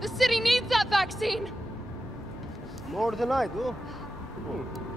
The city needs that vaccine! More than I do. Hmm.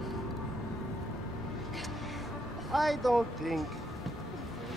I don't think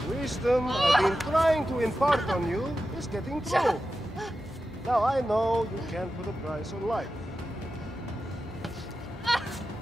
the wisdom I've been trying to impart on you is getting through. Now I know you can't put a price on life.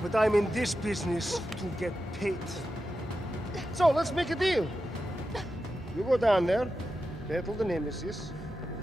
But I'm in this business to get paid. So let's make a deal. You go down there, battle the Nemesis,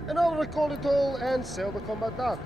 and I'll recall it all and sell the combat dart.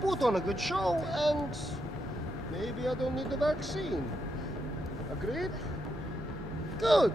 Put on a good show, and maybe I don't need the vaccine. Agreed? Good.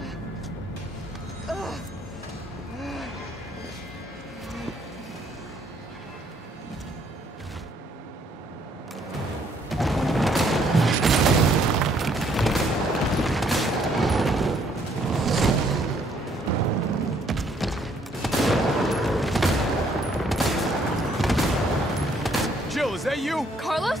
You? Carlos?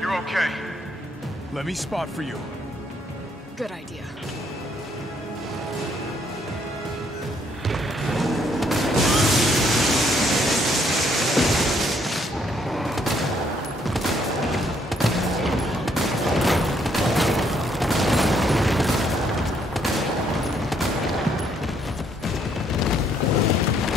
You're okay. Let me spot for you. Good idea.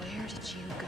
Where did you go?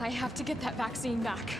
I have to get that vaccine back.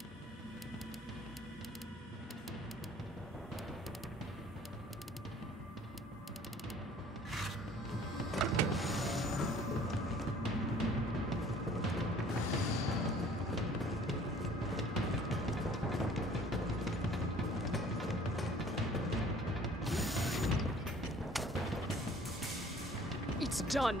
Done.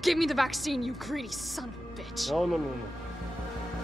Give me the vaccine, you greedy son of a bitch. No, no, no, no.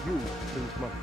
You think money.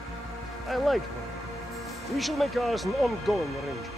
I like money. We shall make ours an ongoing arrangement.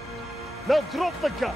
Now drop the gun!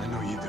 I know you do.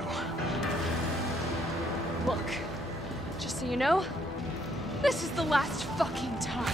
Look, just so you know, this is the last fucking time.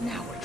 Now we're.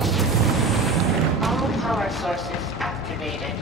All power sources activated.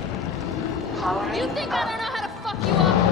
Powering You think I don't know how to fuck you up?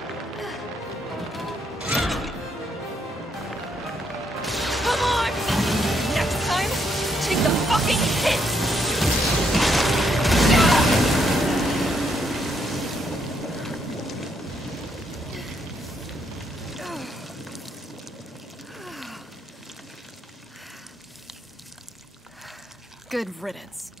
Good riddance.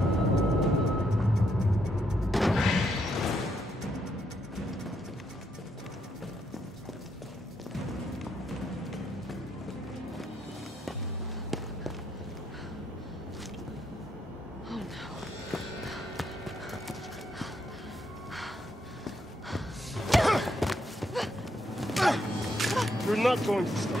You're not going to stop.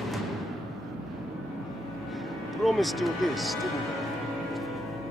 Promised you this, didn't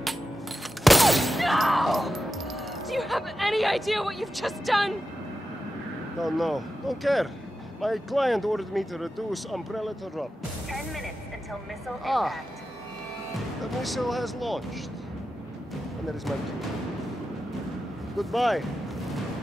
I? No! Do you have any idea what you've just done? No, no, don't care. My client ordered me to reduce Umbrella to drop. Ten minutes until missile Ah. impact. The missile has launched. And that is my cue. Goodbye,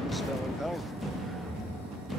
Miss Valentine.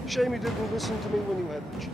Shame you didn't listen to me when you had the chance.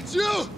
It's you!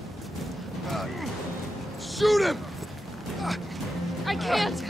Shoot him! I can't!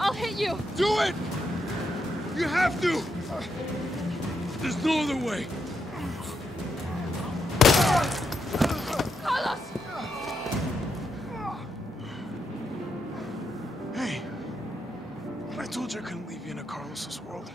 I'll hit you! Do it! You have to! There's no other way. Carlos! Hey, I told you I couldn't leave you in a Carlos's world.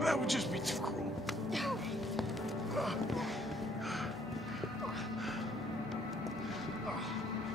That would just be too cruel.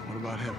What about him?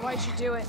Why'd you do it?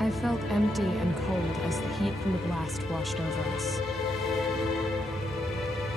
I felt empty and cold as the heat from the blast washed over us.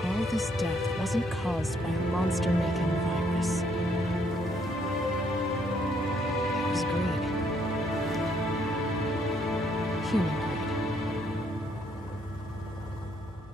All this death wasn't caused by a monster-making virus.